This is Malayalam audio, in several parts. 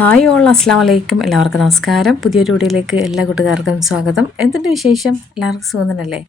ഹായ് ഓൾ അസ്സാം വലൈക്കും എല്ലാവർക്കും നമസ്കാരം. പുതിയൊരു വീഡിയോയിലേക്ക് എല്ലാ കൂട്ടുകാർക്കും സ്വാഗതം. എന്തിന്റെ വിശേഷം? എല്ലാവർക്കും സുഖന്നല്ലേ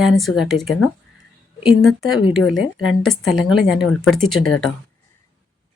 ഞാൻ സുഖമായിട്ടിരിക്കുന്നു. ഇന്നത്തെ വീഡിയോയിൽ രണ്ട് സ്ഥലങ്ങൾ ഞാൻ ഉൾപ്പെടുത്തിയിട്ടുണ്ട് കേട്ടോ.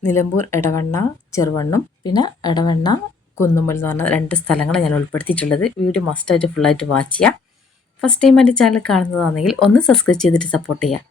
നിലമ്പൂർ എടവണ്ണ ചെറുവണ്ണും പിന്നെ എടവണ്ണ കുന്നുമ്മൽ എന്ന് പറഞ്ഞ രണ്ട് സ്ഥലങ്ങൾ ഞാൻ ഉൾപ്പെടുത്തിയിട്ടുള്ളത്. വീഡിയോ മസ്റ്റായിട്ട് ഫുള്ളായിട്ട് വാച്ച് ചെയ്യാം. ഫസ്റ്റ് ടൈം എന്റെ ചാനൽ കാണുന്നതാണെങ്കിൽ ഒന്ന് സബ്സ്ക്രൈബ് ചെയ്തിട്ട് സപ്പോർട്ട് ചെയ്യുക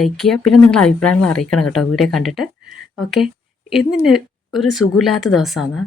ലൈക്ക് ചെയ്യുക. പിന്നെ നിങ്ങളുടെ അഭിപ്രായങ്ങൾ അറിയിക്കണം കേട്ടോ വീഡിയോ കണ്ടിട്ട്. ഓക്കെ ഇന്നിന്റെ ഒരു സുഖമില്ലാത്ത ദിവസമാണ്.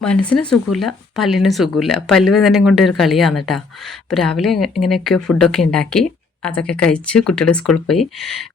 മനസ്സിന് സുഖമില്ല പല്ലിന് സുഖമില്ല. പല്ലുവേദനയും കൊണ്ട് ഒരു കളിയാണ് കേട്ടോ അപ്പോൾ രാവിലെ ഇങ്ങനെയൊക്കെയോ ഫുഡൊക്കെ ഉണ്ടാക്കി അതൊക്കെ കഴിച്ച് കുട്ടികൾ സ്കൂളിൽ പോയി.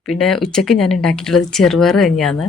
പിന്നെ ഉച്ചയ്ക്ക് ഞാൻ ഉണ്ടാക്കിയിട്ടുള്ളത് ചെറുപയർ കഞ്ഞിയാണ്.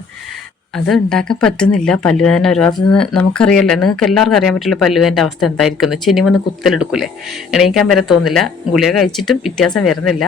അത് ഉണ്ടാക്കാൻ പറ്റുന്നില്ല. പല്ലുവേദന ഒരുപാട് നമുക്കറിയാമല്ലോ നിങ്ങൾക്ക് എല്ലാവർക്കും അറിയാൻ പറ്റില്ല പല്ലുവേദന്റെ അവസ്ഥ എന്തായിരിക്കും വന്ന് കുത്തലെടുക്കൂലേ? എണീക്കാൻ വരെ തോന്നില്ല. ഗുളിക കഴിച്ചിട്ടും വ്യത്യാസം വരുന്നില്ല.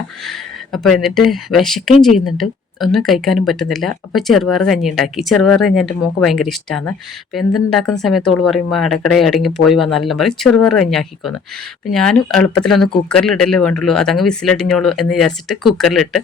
അപ്പോൾ എന്നിട്ട് വിശക്കുകയും ചെയ്യുന്നുണ്ട്. ഒന്നും കഴിക്കാനും പറ്റുന്നില്ല. അപ്പോൾ ചെറുപയർ കഞ്ഞി ഉണ്ടാക്കി. ചെറുപയർ കഞ്ഞി എന്റെ മോക്ക് ഭയങ്കര ഇഷ്ടമാണ് അപ്പോൾ എന്തുണ്ടാക്കുന്ന സമയത്ത് ഓൾ പറയുമ്പോൾ ഇടയ്ക്കിടെ അടങ്ങി പോയി വന്നാലെല്ലാം പറയും. ചെറുപയർ കഞ്ഞി ആക്കിക്കോന്ന്. അപ്പോൾ ഞാനും എളുപ്പത്തിലൊന്ന് കുക്കറിൽ ഇടല്ലേ വേണ്ടുള്ളൂ. അതങ്ങ് വിസിലടിഞ്ഞോളൂ എന്ന് വിചാരിച്ചിട്ട് കുക്കറിലിട്ട്.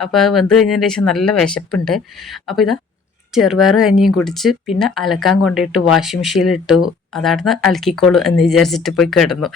അപ്പോൾ അത് വെന്ത് കഴിഞ്ഞതിന് ശേഷം നല്ല വിശപ്പുണ്ട്. അപ്പോൾ ഇതാ ചെറുപയർ കഞ്ഞിയും കുടിച്ച് പിന്നെ അലക്കാൻ കൊണ്ടിട്ട് വാഷിംഗ് മെഷീനിൽ ഇട്ടു. അതാടുന്ന് അലക്കിക്കോളൂ എന്ന് വിചാരിച്ചിട്ട് പോയി കിടന്നു.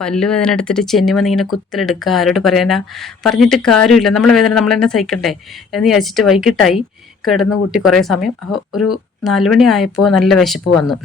പല്ല് വേദന എടുത്തിട്ട് ചെന്നി വന്ന് ഇങ്ങനെ കുത്തലെടുക്കുക. ആരോട് പറയാനാ? പറഞ്ഞിട്ട് കാര്യമില്ല. നമ്മളെ വേദന നമ്മൾ തന്നെ സഹിക്കണ്ടേ? എന്ന് വിചാരിച്ചിട്ട് വൈകിട്ടായി കിടന്നു കൂട്ടി കുറേ സമയം. അപ്പോൾ ഒരു നാലുമണി ആയപ്പോൾ നല്ല വിശപ്പ് വന്നു.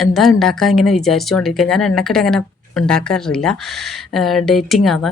എന്താ ഉണ്ടാക്കാൻ ഇങ്ങനെ വിചാരിച്ചുകൊണ്ടിരിക്കുക. ഞാൻ എണ്ണക്കടി അങ്ങനെ ഉണ്ടാക്കാറില്ല. ഡേറ്റിംഗ് ആണ്.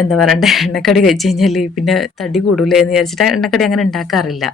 എന്താ പറയണ്ടേ എണ്ണക്കടി കഴിച്ച് കഴിഞ്ഞാൽ പിന്നെ തടി കൂടൂലേ എന്ന് വിചാരിച്ചിട്ട് എണ്ണക്കടി അങ്ങനെ ഉണ്ടാക്കാറില്ല.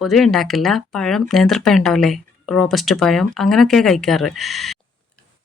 പൊതുവെ ഉണ്ടാക്കില്ല. പഴം നേന്ത്രപ്പഴം ഉണ്ടാവില്ലേ റോബസ്റ്റ് പഴം അങ്ങനെയൊക്കെ കഴിക്കാറ്.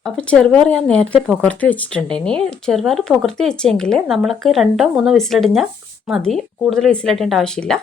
അപ്പോൾ ചെറുപയർ ഞാൻ നേരത്തെ പുകർത്തി വെച്ചിട്ടുണ്ട്. ഇനി ചെറുപയർ പുകർത്തി വെച്ചെങ്കിൽ നമ്മൾക്ക് രണ്ടോ മൂന്നോ വിസിലടിഞ്ഞാൽ മതി. കൂടുതൽ വിസിലിട്ടേണ്ട ആവശ്യമില്ല.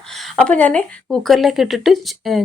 അപ്പോൾ ഞാൻ കുക്കറിലേക്ക് ഇട്ടിട്ട്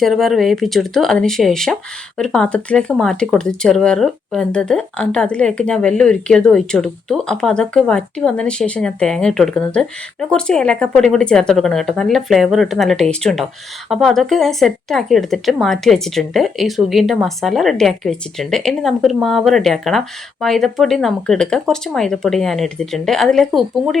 ചെറുപയർ വേവിപ്പിച്ചെടുത്തു. അതിനുശേഷം ഒരു പാത്രത്തിലേക്ക് മാറ്റി കൊടുത്തു. ചെറുപയർ വെന്തത്. എന്നിട്ട് അതിലേക്ക് ഞാൻ വെള്ളം ഒരുക്കിയത് ഒഴിച്ചു കൊടുത്തു അപ്പോൾ അതൊക്കെ വറ്റി വന്നതിന് ശേഷം ഞാൻ തേങ്ങ ഇട്ട് കൊടുക്കുന്നത്. പിന്നെ കുറച്ച് ഏലക്കപ്പൊടിയും കൂടി ചേർത്ത് കൊടുക്കണം കേട്ടോ. നല്ല ഫ്ലേവർ ഇട്ട് നല്ല ടേസ്റ്റും ഉണ്ടാവും. അപ്പോൾ അതൊക്കെ ഞാൻ സെറ്റാക്കി എടുത്തിട്ട് മാറ്റി വെച്ചിട്ടുണ്ട്. ഈ സുഗീന്റെ മസാല റെഡിയാക്കി വെച്ചിട്ടുണ്ട്. ഇനി നമുക്കൊരു മാവ് റെഡിയാക്കണം മൈദപ്പൊടി നമുക്ക് എടുക്കാം. കുറച്ച് മൈദപ്പൊടി ഞാൻ എടുത്തിട്ടുണ്ട്. അതിലേക്ക് ഉപ്പും കൂടി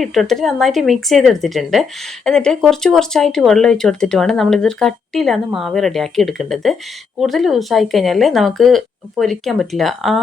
ഇട്ടെടുത്തിട്ട് നന്നായിട്ട് മിക്സ് ചെയ്തെടുത്തിട്ടുണ്ട്. വെച്ചിട്ടുണ്ട്. എന്നിട്ട് കുറച്ച് കുറച്ചായിട്ട് വെള്ളം ഒഴിച്ച് കൊടുത്തിട്ട് വേണം നമ്മളിത് കട്ടിയിലാണ് മാവ് റെഡിയാക്കി എടുക്കേണ്ടത്. കൂടുതൽ യൂസായി കഴിഞ്ഞാൽ നമുക്ക് പൊരിക്കാൻ പറ്റില്ല. ആ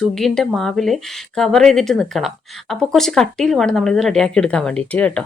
സുഗീന്റെ മാവിൽ കവർ ചെയ്തിട്ട് നിൽക്കണം അപ്പോൾ കുറച്ച് കട്ടിയിൽ വേണം നമ്മളിത് റെഡിയാക്കി എടുക്കാൻ വേണ്ടിയിട്ട് കേട്ടോ.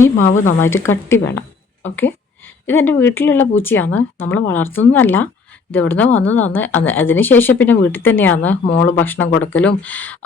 ഈ മാവ് നന്നായിട്ട് കട്ടി വേണം. ഓക്കെ? ഇതെന്റെ വീട്ടിലുള്ള പൂച്ചയാണ്. നമ്മൾ വളർത്തുന്നതല്ല. ഇത് എവിടുന്ന് വന്നതാണ് അതിന് ശേഷം പിന്നെ വീട്ടിൽ തന്നെയാണ് മോൾ ഭക്ഷണം കൊടുക്കലും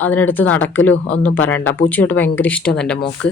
അതിനടുത്ത് നടക്കലും ഒന്നും പറയണ്ട. പൂച്ചയോട് ഭയങ്കര ഇഷ്ടമാണ് എന്റെ മോക്ക്.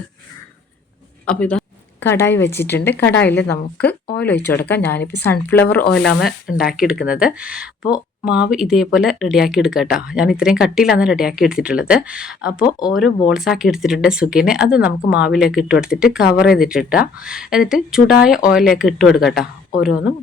അപ്പോൾ ഇതാ കടായി വെച്ചിട്ടുണ്ട്. കടായിൽ നമുക്ക് ഓയിൽ ഒഴിച്ചു കൊടുക്കാം. ഞാനിപ്പോൾ സൺഫ്ലവർ ഓയിലാണ് ഉണ്ടാക്കിയെടുക്കുന്നത് അപ്പോൾ മാവ് ഇതേപോലെ റെഡിയാക്കി എടുക്കുക കേട്ടോ ഞാൻ ഇത്രയും കട്ടിയിലാണ് റെഡിയാക്കി എടുത്തിട്ടുള്ളത്. അപ്പോൾ ഓരോ ബോൾസ് ആക്കി എടുത്തിട്ടുണ്ട് സുഖിനെ. അത് നമുക്ക് മാവിലേക്ക് ഇട്ട് കൊടുത്തിട്ട് കവർ ചെയ്തിട്ടിട്ടാൽ എന്നിട്ട് ചൂടായ ഓയിലേക്ക് ഇട്ട് കൊടുക്കുക ഓരോന്നും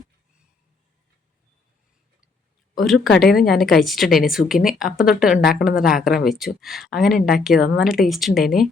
ഒരു കടയിൽ നിന്ന് ഞാൻ കഴിച്ചിട്ടുണ്ടേനെ സുഖിന്. അപ്പം തൊട്ട് ഉണ്ടാക്കണം എന്നൊരു ആഗ്രഹം വെച്ചു. അങ്ങനെ ഉണ്ടാക്കിയതാണ് നല്ല ടേസ്റ്റ് ഉണ്ടേനെ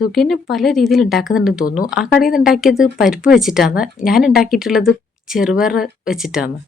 സുഖിന് പല രീതിയിൽ ഉണ്ടാക്കുന്നുണ്ടെന്ന് തോന്നുന്നു. ആ കടയിൽ നിന്ന് ഉണ്ടാക്കിയത് പരിപ്പ് വെച്ചിട്ടാണ് ഞാൻ ഉണ്ടാക്കിയിട്ടുള്ളത് ചെറുപയർ വെച്ചിട്ടാണ്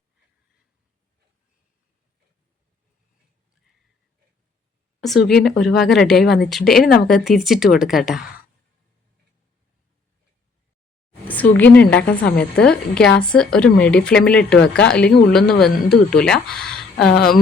സുഖിന് ഒരു ഭാഗം റെഡിയായി വന്നിട്ടുണ്ട്. ഇനി നമുക്ക് തിരിച്ചിട്ട് കൊടുക്കാം കേട്ടോ. സുഖിന് ഉണ്ടാക്കുന്ന സമയത്ത് ഗ്യാസ് ഒരു മീഡിയം ഫ്ലെയിമിൽ ഇട്ട് വെക്കുക. അല്ലെങ്കിൽ ഉള്ളൊന്നും വെന്ത് കിട്ടൂല.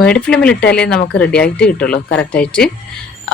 മീഡിയം ഫ്ലെയിമിൽ ഇട്ടാലേ നമുക്ക് റെഡി ആയിട്ട് കിട്ടുള്ളൂ കറക്റ്റായിട്ട്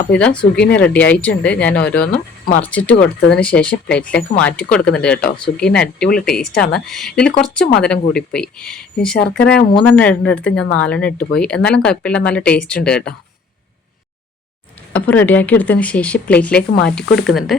അപ്പോൾ ഇതാ സുഗീന് റെഡി ആയിട്ടുണ്ട്. ഞാൻ ഓരോന്നും മറിച്ചിട്ട് കൊടുത്തതിന് ശേഷം പ്ലേറ്റിലേക്ക് മാറ്റി കൊടുക്കുന്നുണ്ട് കേട്ടോ. സുഗീന് അടിപൊളി ടേസ്റ്റാണ് ഇതിൽ കുറച്ച് മധുരം കൂടിപ്പോയി. ശർക്കര മൂന്നെണ്ണം ഇടേണ്ടടുത്ത് ഞാൻ നാലെണ്ണം ഇട്ടുപോയി എന്നാലും കുഴപ്പമില്ല നല്ല ടേസ്റ്റ് ഉണ്ട് കേട്ടോ. അപ്പോൾ റെഡിയാക്കി എടുത്തതിന് ശേഷം പ്ലേറ്റിലേക്ക് മാറ്റി കൊടുക്കുന്നുണ്ട്.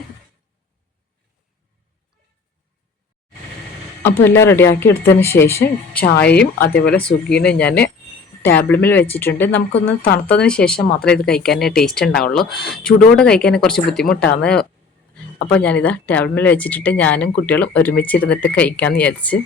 അപ്പോൾ എല്ലാം റെഡിയാക്കി എടുത്തതിന് ശേഷം ചായയും അതേപോലെ സുഗീനും ഞാൻ ടേബിളിൽ വെച്ചിട്ടുണ്ട്. നമുക്കൊന്ന് തണുത്തതിന് ശേഷം മാത്രമേ ഇത് കഴിക്കാൻ ടേസ്റ്റ് ഉണ്ടാവുള്ളൂ. ചൂടോടെ കഴിക്കാൻ കുറച്ച് ബുദ്ധിമുട്ടാണ്. അപ്പോൾ ഞാനിതാ ടേബിളിൽ വെച്ചിട്ടിട്ട് ഞാനും കുട്ടികളും ഒരുമിച്ചിരുന്നിട്ട് കഴിക്കാമെന്ന് വിചാരിച്ച്.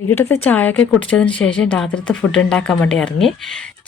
വൈകിട്ടത്തെ ചായയൊക്കെ കുടിച്ചതിന് ശേഷം രാത്രിത്തെ ഫുഡ് ഉണ്ടാക്കാൻ വേണ്ടി ഇറങ്ങി.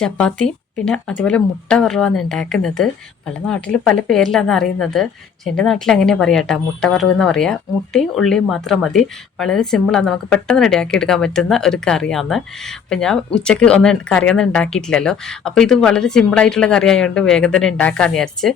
ചപ്പാത്തിയും പിന്നെ അതുപോലെ മുട്ട വറവാണ് ഉണ്ടാക്കുന്നത്. പല നാട്ടിൽ പല പേരിലാണ് അറിയുന്നത്. പക്ഷെ എന്റെ നാട്ടിൽ അങ്ങനെ പറയാം മുട്ട വറവ് എന്ന് പറയാം. മുട്ടയും ഉള്ളിയും മാത്രം മതി. വളരെ സിമ്പിളാണ് നമുക്ക് പെട്ടെന്ന് റെഡിയാക്കി എടുക്കാൻ പറ്റുന്ന ഒരു കറിയാണ്. അപ്പം ഞാൻ ഉച്ചയ്ക്ക് ഒന്ന് കറിയൊന്നും ഉണ്ടാക്കിയിട്ടില്ലല്ലോ. അപ്പോൾ ഇത് വളരെ സിമ്പിളായിട്ടുള്ള കറി ആയതുകൊണ്ട് വേഗം തന്നെ ഉണ്ടാക്കാമെന്ന് വിചാരിച്ച്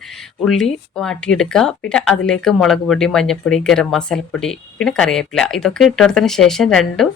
ഉള്ളി വാട്ടിയെടുക്കുക. പിന്നെ അതിലേക്ക് മുളക് പൊടി മഞ്ഞൾപ്പൊടി ഗരം മസാലപ്പൊടി പിന്നെ കറിവേപ്പില. ഇതൊക്കെ ഇട്ടുകൊടുത്തതിന് ശേഷം രണ്ടും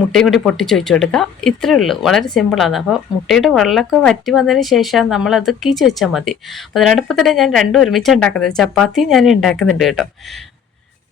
മുട്ടയും കൂടി പൊട്ടിച്ച് വെച്ച് കൊടുക്കുക ഇത്രയേ ഉള്ളൂ. വളരെ സിമ്പിളാണ് അപ്പോൾ മുട്ടയുടെ വെള്ളമൊക്കെ വറ്റി വന്നതിന് ശേഷം നമ്മളത് കീച്ച് വെച്ചാൽ മതി. അപ്പോൾ അതിനോടൊപ്പം തന്നെ ഞാൻ രണ്ടും ഒരുമിച്ച് ഉണ്ടാക്കുന്നത്. ചപ്പാത്തി ഞാൻ ഉണ്ടാക്കുന്നുണ്ട് കേട്ടോ.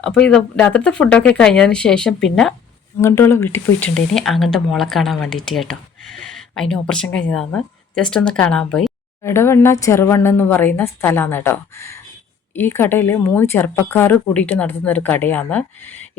അപ്പോൾ ഇത് രാത്രിത്തെ ഫുഡൊക്കെ കഴിഞ്ഞതിന് ശേഷം പിന്നെ അങ്ങോട്ടുള്ള വീട്ടിൽ പോയിട്ടുണ്ട്. ഇനി അങ്ങോട്ട് മോളെ കാണാൻ വേണ്ടിയിട്ട് കേട്ടോ. അതിന് ഓപ്പറേഷൻ കഴിഞ്ഞതാണ് ജസ്റ്റ് ഒന്ന് കാണാൻ പോയി. ഇടവണ്ണ ചെറുവണ്ണ എന്ന് പറയുന്ന സ്ഥലമാണ് കേട്ടോ. ഈ കടയിൽ മൂന്ന് ചെറുപ്പക്കാർ കൂടിയിട്ട് നടത്തുന്ന ഒരു കടയാണ്.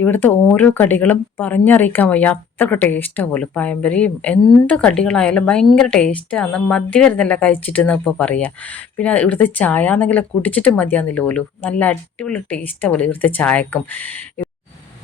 ഇവിടുത്തെ ഓരോ കടികളും പറഞ്ഞറിയിക്കാൻ വയ്യ. അത്രയ്ക്ക് ടേസ്റ്റാണ് പോലും. പഴംപൊരിയും എന്ത് കടികളായാലും ഭയങ്കര ടേസ്റ്റാണ് മതി വരുന്നില്ല കഴിച്ചിട്ടെന്ന് ഇപ്പോൾ പറയുക പിന്നെ ഇവിടുത്തെ ചായ ആണെങ്കിൽ കുടിച്ചിട്ട് മതിയാന്നില്ല പോലും. നല്ല അടിപൊളി ടേസ്റ്റാണ് പോലും ഇവിടുത്തെ ചായക്കും.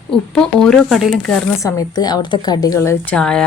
ഉപ്പ് ഓരോ കടയിലും കയറുന്ന സമയത്ത് അവിടുത്തെ കടികൾ ചായ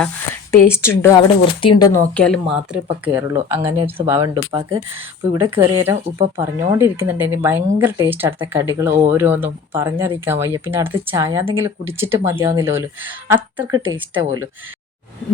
ടേസ്റ്റ് ഉണ്ടോ അവിടെ വൃത്തിയുണ്ടോ നോക്കിയാലും മാത്രമേ ഇപ്പം കയറുള്ളൂ അങ്ങനെ ഒരു സ്വഭാവം ഉണ്ട് ഉപ്പാക്ക്. അപ്പോൾ ഇവിടെ കയറിയാലും ഉപ്പ പറഞ്ഞുകൊണ്ടിരിക്കുന്നുണ്ടെങ്കിൽ ഭയങ്കര ടേസ്റ്റ് അടുത്ത കടികൾ ഓരോന്നും പറഞ്ഞറിയിക്കാൻ വയ്യ. പിന്നെ അടുത്ത് ചായ എന്തെങ്കിലും കുടിച്ചിട്ട് മതിയാവുന്നില്ല പോലും. അത്രയ്ക്ക് ടേസ്റ്റാണ് പോലും.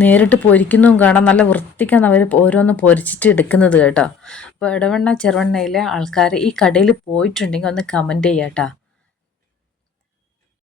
നേരിട്ട് പൊരിക്കുന്നതും കാണാം നല്ല വൃത്തിക്കാണ് അവർ ഓരോന്ന് പൊരിച്ചിട്ട് എടുക്കുന്നത് കേട്ടോ. അപ്പോൾ ഇടവണ്ണ ചെറുവണ്ണയിലെ ആൾക്കാർ ഈ കടയിൽ പോയിട്ടുണ്ടെങ്കിൽ ഒന്ന് കമന്റ് ചെയ്യാം കേട്ടോ.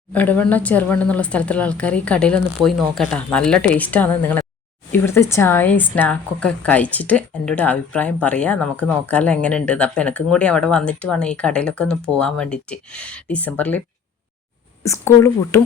ഇടവണ്ണ ചെറുവണ്ണ എന്നുള്ള സ്ഥലത്തുള്ള ആൾക്കാർ ഈ കടയിലൊന്ന് പോയി നോക്കട്ടാ. നല്ല ടേസ്റ്റാണ് നിങ്ങൾ ഇവിടുത്തെ ചായയും സ്നാക്കൊക്കെ കഴിച്ചിട്ട് എന്റെ ഒരു അഭിപ്രായം പറയാം. നമുക്ക് നോക്കാമല്ലോ എങ്ങനെ ഉണ്ട് അപ്പോൾ എനിക്കും കൂടി അവിടെ വന്നിട്ട് വേണം ഈ കടയിലൊക്കെ ഒന്ന് പോകാൻ വേണ്ടിയിട്ട്. ഡിസംബറിൽ സ്കൂൾ പൂട്ടും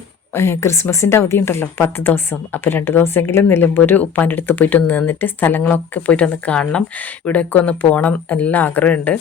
ക്രിസ്മസിന്റെ അവധി ഉണ്ടല്ലോ പത്ത് ദിവസം. അപ്പോൾ രണ്ട് ദിവസമെങ്കിലും നിലമ്പൂർ ഉപ്പാന്റെ അടുത്ത് പോയിട്ട് ഒന്ന് നിന്നിട്ട് സ്ഥലങ്ങളൊക്കെ പോയിട്ട് ഒന്ന് കാണണം. ഇവിടെയൊക്കെ ഒന്ന് പോകണം എല്ലാം ആഗ്രഹമുണ്ട്.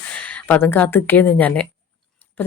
അപ്പോൾ അതും കാത്തു ഞാൻ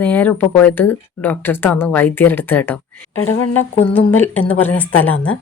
നേരെ ഉപ്പ പോയത് ഡോക്ടറെ അടുത്താണ് വൈദ്യരെടുത്ത് കേട്ടോ. ഇടവണ്ണ കുന്നുമ്മൽ എന്ന് പറയുന്ന സ്ഥലമാണ്.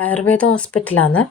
ആയുർവേദ ഹോസ്പിറ്റലാണ്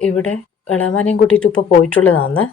ഇവിടെ ഇളമാനെയും കൂട്ടിയിട്ട് ഇപ്പോൾ പോയിട്ടുള്ളതാണ്.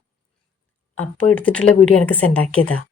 അപ്പോൾ എടുത്തിട്ടുള്ള വീഡിയോ എനിക്ക് സെൻഡാക്കിയതാണ്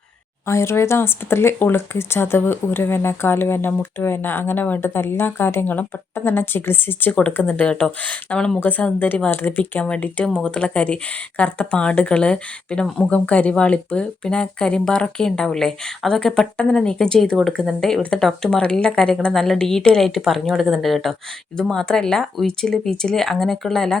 ആയുർവേദ ആസ്പത്രിയിൽ ഉളുക്ക് ചതവ് ഉരവേന കാലുവേന മുട്ടുവേന അങ്ങനെ വേണ്ടുന്ന എല്ലാ കാര്യങ്ങളും പെട്ടെന്ന് തന്നെ ചികിത്സിച്ച് കൊടുക്കുന്നുണ്ട് കേട്ടോ. നമ്മൾ മുഖസൗന്ദര്യം വർദ്ധിപ്പിക്കാൻ വേണ്ടിയിട്ട് മുഖത്തുള്ള കരി കറുത്ത പാടുകൾ പിന്നെ മുഖം കരിവാളിപ്പ് പിന്നെ കരിമ്പാറൊക്കെ ഉണ്ടാവില്ലേ? അതൊക്കെ പെട്ടെന്ന് തന്നെ നീക്കം ചെയ്ത് കൊടുക്കുന്നുണ്ട്. ഇവിടുത്തെ ഡോക്ടർമാർ എല്ലാ കാര്യങ്ങളും നല്ല ഡീറ്റെയിൽ ആയിട്ട് പറഞ്ഞു കൊടുക്കുന്നുണ്ട് കേട്ടോ. ഇത് മാത്രമല്ല ഉയിച്ചിൽ പീച്ചിൽ അങ്ങനെയൊക്കെയുള്ള എല്ലാ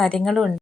കാര്യങ്ങളും ഉണ്ട്.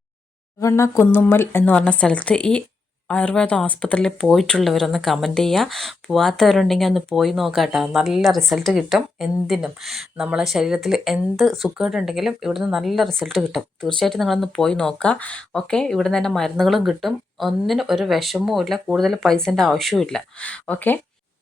കുന്നുമ്മൽ എന്ന് പറഞ്ഞ സ്ഥലത്ത് ഈ ആയുർവേദ ആസ്പത്രിയിൽ പോയിട്ടുള്ളവരൊന്ന് കമന്റ് ചെയ്യുക പോവാത്തവരുണ്ടെങ്കിൽ ഒന്ന് പോയി നോക്കാട്ടോ. നല്ല റിസൾട്ട് കിട്ടും. എന്തിനും. നമ്മളെ ശരീരത്തിൽ എന്ത് സുഖമായിട്ടുണ്ടെങ്കിലും ഇവിടുന്ന് നല്ല റിസൾട്ട് കിട്ടും. തീർച്ചയായിട്ടും നിങ്ങളൊന്ന് പോയി നോക്കുക ഓക്കെ ഇവിടുന്ന് തന്നെ മരുന്നുകളും കിട്ടും. ഒന്നിനും ഒരു വിഷമവും ഇല്ല. കൂടുതൽ പൈസന്റെ ആവശ്യവും ഓക്കെ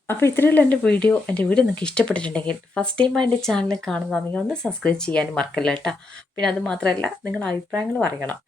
അപ്പോൾ ഇത്രയുള്ള എന്റെ വീഡിയോ എന്റെ വീഡിയോ നിങ്ങൾക്ക് ഇഷ്ടപ്പെട്ടിട്ടുണ്ടെങ്കിൽ ഫസ്റ്റ് ടൈം എന്റെ ചാനൽ കാണുന്നതാണെങ്കിൽ ഒന്ന് സബ്സ്ക്രൈബ് ചെയ്യാനും മറക്കല്ല കേട്ടോ. പിന്നെ അത് മാത്രമല്ല നിങ്ങളുടെ അഭിപ്രായങ്ങൾ പറയണം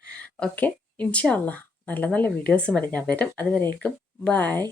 ഓക്കെ ഇൻഷാ അല്ലാ നല്ല നല്ല വീഡിയോസും വരെ ഞാൻ വരും. അതുവരേക്കും ബായ്